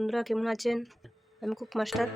বন্ধুরা, কেমন আছেন? আমি কুক মাস্টার।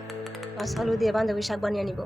মাছ আলু দিয়ে বাঁধাকপি শাক বানিয়ে নিব।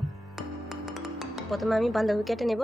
প্রথমে আমি বাঁধাকপি কেটে নেব।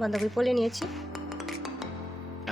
বাঁধাকপি পলে নিয়েছি।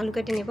আলু কেটে নেব।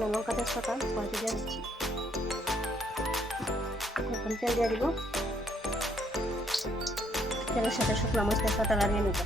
লঙ্কা তেজপাতা কড়াইতে দিয়ে দিচ্ছি এখন তেল দিয়ে দিব। তেলের সাথে শুকনো মরিচ তেজপাতা লাগিয়ে নেব।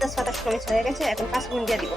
তেজপাতা শুকনো মরিচ হয়ে গেছে, এখন কাঁচফুন দিয়ে দিব।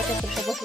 একটু সবুজ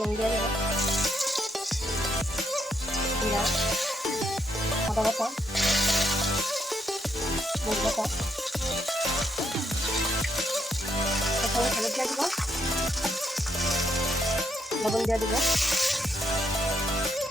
লবণ দিয়ে দিব।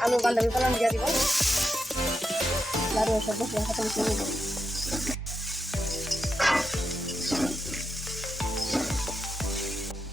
আলু বান্ধাবি পালন দিয়ে দিব। লাড়ু সব বসে সাথে মিশিয়ে নেব।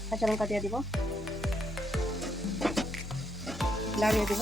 কাঁচা লঙ্কা দিয়ে দিব। লাড়িয়ে দিব।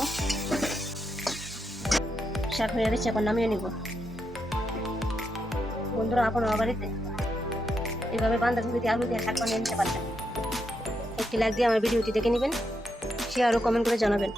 শাক হয়ে গেছে, এখন নামিয়ে নিব। বন্ধুরা আপনার বাড়িতে বাঁধাকপি দিয়ে আলু দিয়ে শাক বানিয়ে নিতে পারবেন। একটি লাইক দিয়ে আমার ভিডিওটি দেখে নেবেন। শেয়ার আরও কমেন্ট করে জানাবেন।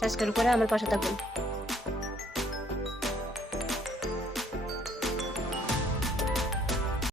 সাবস্ক্রাইব করে আমার পাশে থাকবেন